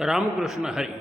रामकृष्ण हरी।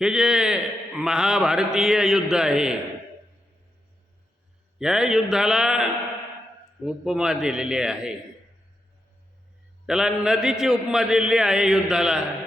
हे जे महाभारतीय युद्ध आहे या युद्धाला उपमा दिलेली आहे. त्याला नदीची उपमा दिलेली आहे युद्धाला.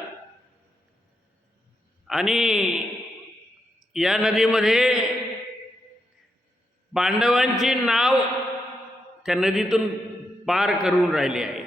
आणि या नदीमध्ये पांडवांची नाव त्या नदीतून पार करून राहिली आहे.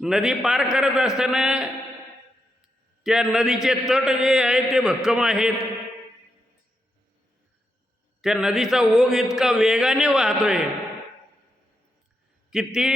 नदी पार करत असताना त्या नदीचे तट जे आहे ते भक्कम आहेत. त्या नदीचा ओघ इतका वेगाने वाहतोय की ती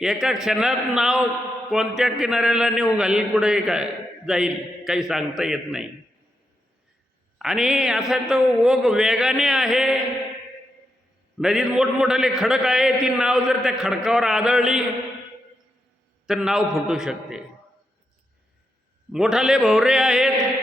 एका क्षणात नाव कोणत्या किनाऱ्याला नेऊन घालील कुठे काय जाईल काही सांगता येत नाही. आणि असा तो ओघ वेगाने आहे. नदीत मोठमोठाले खडक आहे ती नाव जर त्या खडकावर आदळली तर नाव फुटू शकते. मोठाले भवरे आहेत.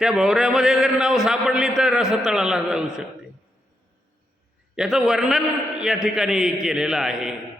त्या भवऱ्यामध्ये जर नाव सापडली तर रसतळाला जाऊ शकते. याचं वर्णन या ठिकाणी केलेलं आहे.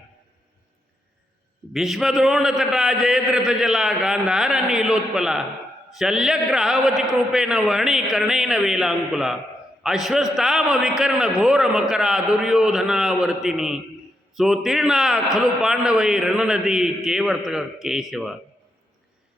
भीष्मद्रोण तटा जयद्रथ जला गांधार नीलोत्पला शल्यग्राहवती कृपेन वहणी कर्णेन वेलांकुला अश्वस्ताम विकर्ण घोर मकरा दुर्योधनावर्तिनी सोतीर्णा खलु पांडवै रणनदी केवर्त केशवा.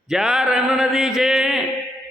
ज्या रणनदीचे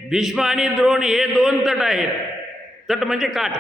भीष्म आणि द्रोण हे दोन तट आहेत. तट म्हणजे काठ.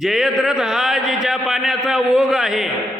जयद्रथ हा जिच्या पाण्याचा ओघ आहे.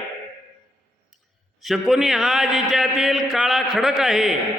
शकुनी हा जिच्यातील काळा खडक आहे.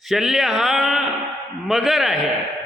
शल्य हा मगर आहे.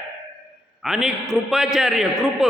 आणि कृपाचार्य कृप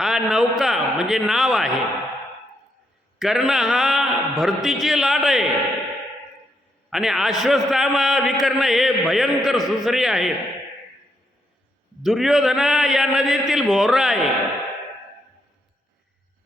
हा नौका म्हणजे नाव आहे. कर्ण हा भरतीची लाट आहे. आणि आश्वस्तामा विकर्ण हे भयंकर सुसरी आहेत. दुर्योधना या नदीतील भोर आहे.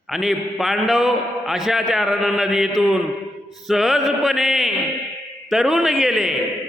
आणि पांडव अशा त्या रणनदीतून सहजपणे तरुण गेले.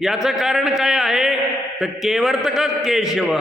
याचं कारण काय आहे? तर केवर्तक केशव.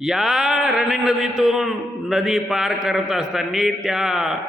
या रणनदीतून नदी पार करत असताना त्या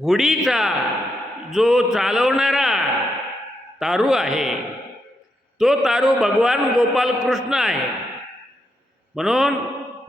घुडीचा जो चालवणारा तारू आहे तो तारू भगवान गोपाल कृष्ण आहे. म्हणून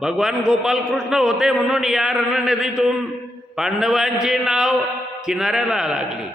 भगवान गोपाल कृष्ण होते म्हणून या रणनदीतून पांडवांचे नाव किनाऱ्याला लागली.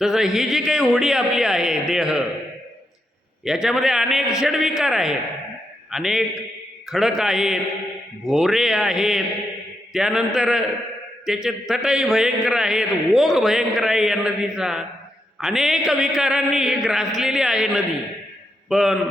तसं ही जी काही होडी आपली आहे देह याच्यामध्ये अनेक षडविकार आहेत. अनेक खडक आहेत भोरे आहेत. त्यानंतर त्याचे तटही भयंकर आहेत ओघ भयंकर आहे या नदीचा. अनेक विकारांनी ही ग्रासलेली आहे नदी. पण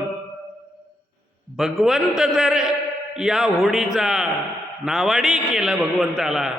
भगवंत जर या होडीचा नावाडी केलं भगवंताला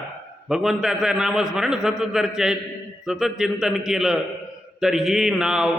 भगवंताचं नामस्मरण सतत जर चे सतत चिंतन केलं तर ही नाव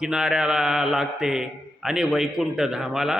किनाऱ्याला लागते आणि वैकुंठ धामाला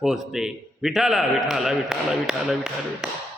पोचते विठाला विठाला विठाला विठाला विठाला विठाला.